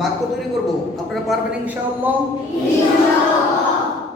বাক্য তৈরি করব। আপনারা পারবেন ইনশাআল্লাহ?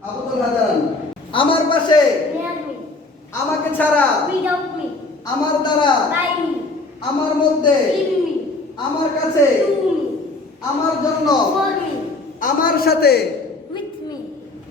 আবুল হাদান আমার পাশে আমাকে ছাড়া আমার দ্বারা আমার মধ্যে আমার কাছে আমার জন্য আমার সাথে.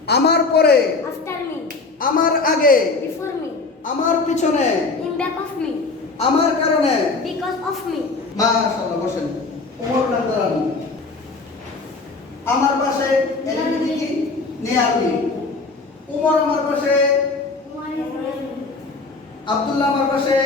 আমার পরে আমার আগে আমার পিছনে. আমার কারণে Because of me. মাশাআল্লাহ বসেন ওমর কান্দারানি আমার পাশে এলিমিনি কি নিয়ারনি উমর আমার পাশে. আব্দুল্লাহ আমার পাশে.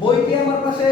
বইটি আমার পাশে.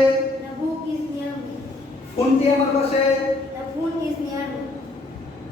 ফোনটি আমার পাশে.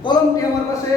কলমটি আমার পাশে.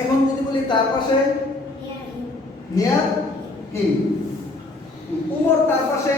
এখন যদি বলি তার পাশে. নিয়ার হিম উমর তার পাশে.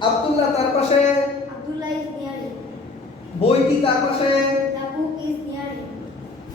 আব্দুল্লাহ তার পাশে him. বইটি তার পাশে The book is near him.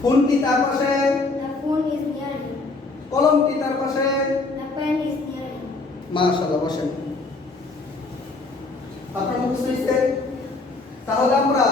ফোনটি তার পাশে The phone is near him. কলমটি তার পাশে The pen is near him. মাশাআল্লাহ বসেন আপনার মুখস্থ হয়েছে তাহলে আমরা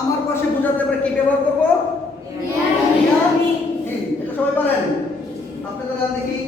আমার পাশে বোঝাতে আমরা কি ব্যবহার করব এটা সবাই পারেন আপনাদের গান দেখি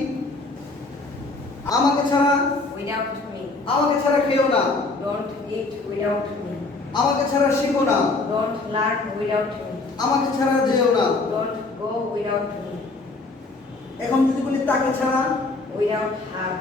আমাকে ছাড়া without me. আমাকে ছাড়া খেও না Don't eat without me. আমাকে ছাড়া শিখো না Don't learn without me. আমাকে ছাড়া যেও না Don't go without me. এখন যদি বলি তাকে ছাড়া Without her.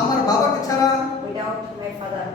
আমার বাবাকে ছাড়া Without my father.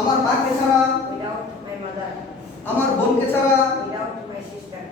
আমার মাকে ছাড়া Without my mother. আমার বোনকে ছাড়া Without my sister.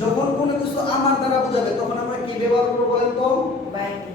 যখন কোনো কিছু আমার দ্বারা বোঝাবে তখন আমরা কি ব্যবহার করব বলেন তো By me.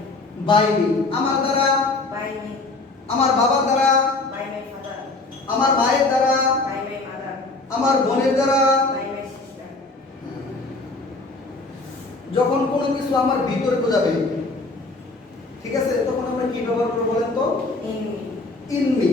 বাইনি আমার দ্বারা By me. আমার বাবার দ্বারা By my father. আমার মায়ের আমার বোনের দ্বারা. যখন কোনো কিছু আমার ভিতরে বোঝাবে ঠিক আছে তখন আমরা কি ব্যবহার করব বলেন তো. ইনমি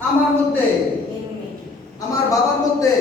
আমার মধ্যে আমার বাবার মধ্যে.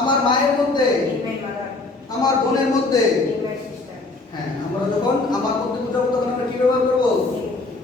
আমার মায়ের মধ্যে. আমার বোনের মধ্যে. হ্যাঁ আমরা যখন আমার মধ্যে বোঝাবো তখন আমরা কি ব্যবহার করব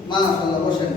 In me. মাশাআল্লাহ বসেন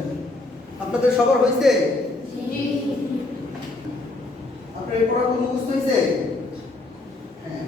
আপনাদের সবার হয়েছে আপনার এই পড়াগুলো মুখস্থ হয়েছে হ্যাঁ।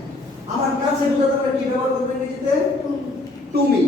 আমার কাছে বোঝাতে আমরা কি ব্যবহার করব me. তুমি।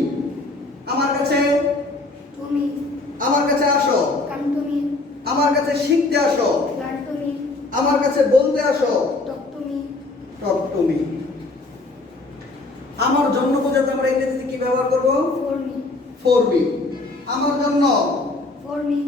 আমার কাছে me. আমার কাছে আসো। me. আমার কাছে শিখতে আসো। to আমার কাছে বলতে আসো। to টক তুমি। আমার জন্য বোঝাতে আমরা ইংরেজিতে কি ব্যবহার করব. ফর মি আমার জন্য। For me.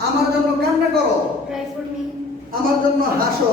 আমার জন্য কান্না করো। Cry for me. আমার জন্য হাসো।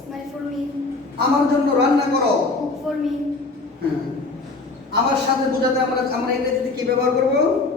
Smile আমার জন্য রান্না করো। হ্যাঁ। আমার সাথে বোঝাতে আমরা আমরা ইংরেজিতে কি ব্যবহার করব?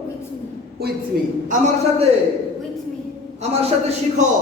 With me. উইথ মি আমার সাথে? With me. আমার সাথে শিখো।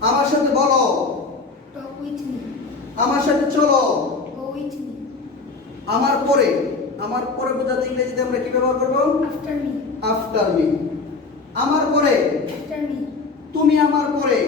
আমার সাথে বলো। Talk with me. আমার সাথে চলো। Go with আমার পরে। আমার পরে বোঝাতে ইংরেজিতে আমরা কি ব্যবহার করব? After me. আফটার মি আমার পরে। After me. আমার পরে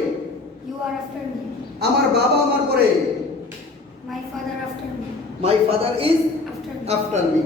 ইউ আর after me. আমার বাবা আমার পরে My father after me my father is. After me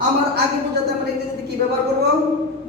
আমার আগে বোঝাতে আমরা ইংরেজিতে কি ব্যবহার করব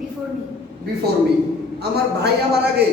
বিফোর me. বিফোর মি আমার ভাই আমার আগে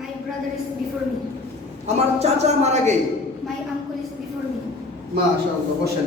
My brother is before me. আমার চাচা আমার আগে My uncle is before me. মাশাআল্লাহ বসেন